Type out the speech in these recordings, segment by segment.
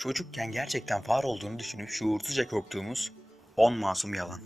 Çocukken gerçekten var olduğunu düşünüp şuursuzca korktuğumuz 10 masum yalan.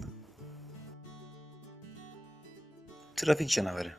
Trafik canavarı.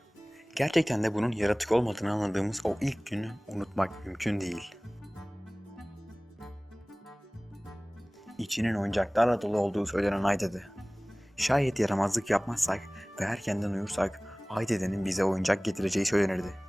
Gerçekten de bunun yaratık olmadığını anladığımız o ilk günü unutmak mümkün değil. İçinin oyuncaklarla dolu olduğu söylenen Aydede. Şayet yaramazlık yapmazsak ve erkenden uyursak Aydede'nin bize oyuncak getireceği söylenirdi.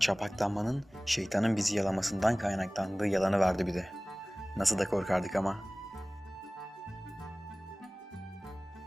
Çapaklanmanın şeytanın bizi yalamasından kaynaklandığı yalanı vardı bir de. Nasıl da korkardık ama.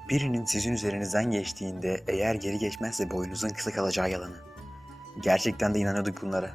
Birinin sizin üzerinizden geçtiğinde eğer geri geçmezse boynunuzun kısa kalacağı yalanı. Gerçekten de inanıyorduk bunlara.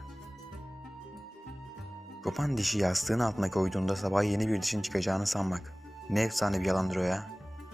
Kopan dişi yastığın altına koyduğunda sabah yeni bir dişin çıkacağını sanmak. Ne efsane bir yalandır o ya.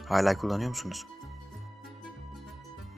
Hala kullanıyor musunuz?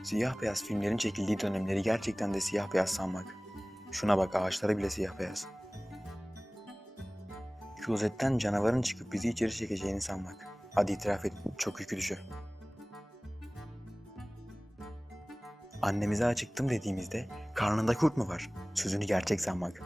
Siyah beyaz filmlerin çekildiği dönemleri gerçekten de siyah beyaz sanmak. Şuna bak ağaçları bile siyah beyaz. Klozetten canavarın çıkıp bizi içeri çekeceğini sanmak. Hadi itiraf et, çok ürkütücü. Annemize acıktım dediğimizde karnında kurt mu var? Sözünü gerçek sanmak.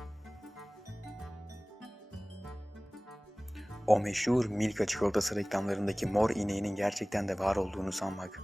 O meşhur Milka çikolatası reklamlarındaki mor ineğinin gerçekten de var olduğunu sanmak.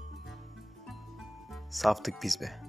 Saftık biz be.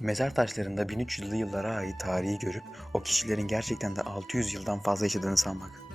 Mezar taşlarında 1300'lü yıllara ait tarihi görüp o kişilerin gerçekten de 600 yıldan fazla yaşadığını sanmak.